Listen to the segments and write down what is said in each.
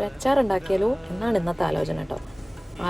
ഒരു അച്ചാർ ഉണ്ടാക്കിയാലോ എന്നാണ് ഇന്നത്തെ ആലോചന കേട്ടോ.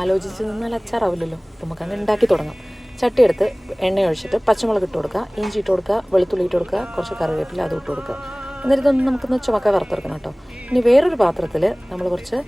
ആലോചിച്ച് നിന്നാൽ അച്ചാറാവില്ലല്ലോ. നമുക്ക് അങ്ങ് ഉണ്ടാക്കി തുടങ്ങാം. ചട്ടി എടുത്ത് എണ്ണ ഒഴിച്ചിട്ട് പച്ചമുളക് ഇട്ട് കൊടുക്കുക ഇഞ്ചി ഇട്ട് കൊടുക്കുക വെളുത്തുള്ളി ഇട്ട് കൊടുക്കുക കുറച്ച് കറിവേപ്പില അതും ഇട്ട് കൊടുക്കുക. എന്നിട്ട് ഇതൊന്ന് നമുക്കൊന്ന് ചുമക്ക വറുത്തെടുക്കണം കേട്ടോ. ഇനി വേറൊരു പാത്രത്തിൽ നമ്മൾ കുറച്ച്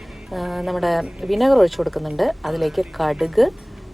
നമ്മുടെ വിനെഗർ ഒഴിച്ചു കൊടുക്കുന്നുണ്ട്. അതിലേക്ക് കടുക്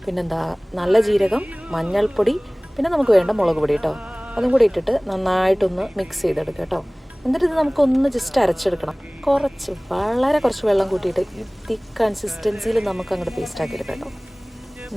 പിന്നെന്താ നല്ല ജീരകം മഞ്ഞൾപ്പൊടി പിന്നെ നമുക്ക് വേണ്ട മുളക് പൊടി കേട്ടോ. അതും കൂടി ഇട്ടിട്ട് നന്നായിട്ടൊന്ന് മിക്സ് ചെയ്തെടുക്കുക കേട്ടോ. എന്നിട്ട് ഇത് നമുക്കൊന്ന് ജസ്റ്റ് അരച്ചെടുക്കണം. കുറച്ച് വളരെ കുറച്ച് വെള്ളം കൂട്ടിയിട്ട് ഈ തിക്ക് കൺസിസ്റ്റൻസിയിൽ നമുക്ക് അങ്ങോട്ട് പേസ്റ്റ് ആക്കി എടുക്കാം കേട്ടോ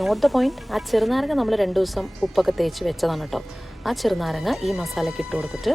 നോട്ട് ദ പോയിന്റ് ആ ചെറുനാരങ്ങ നമ്മൾ രണ്ട് ദിവസം ഉപ്പൊക്കെ തേച്ച് വെച്ചതാണ് കേട്ടോ ആ ചെറുനാരങ്ങ ഈ മസാലയ്ക്ക് ഇട്ട് കൊടുത്തിട്ട്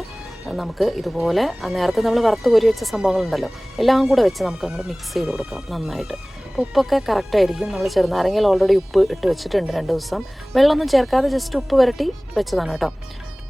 നമുക്ക് ഇതുപോലെ നേരത്തെ നമ്മൾ വറുത്ത് കോരി വെച്ച സംഭവങ്ങളുണ്ടല്ലോ എല്ലാം കൂടെ വെച്ച് നമുക്ക് അങ്ങോട്ട് മിക്സ് ചെയ്ത് കൊടുക്കാം നന്നായിട്ട്. അപ്പോൾ ഉപ്പൊക്കെ കറക്റ്റ് ആയിരിക്കും. നമ്മൾ ചെറുനാരങ്ങയിൽ ഓൾറെഡി ഉപ്പ് ഇട്ട് വെച്ചിട്ടുണ്ട് രണ്ട് ദിവസം. വെള്ളമൊന്നും ചേർക്കാതെ ജസ്റ്റ് ഉപ്പ് വരട്ടി വെച്ചതാണ് കേട്ടോ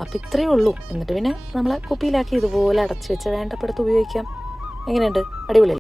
അപ്പോൾ ഇത്രയേ ഉള്ളൂ. എന്നിട്ട് പിന്നെ നമ്മളെ കുപ്പിയിലാക്കി ഇതുപോലെ അടച്ചു വെച്ച് വേണ്ടപ്പെടുത്ത് ഉപയോഗിക്കാം എങ്ങനെയുണ്ട്? അടിപൊളി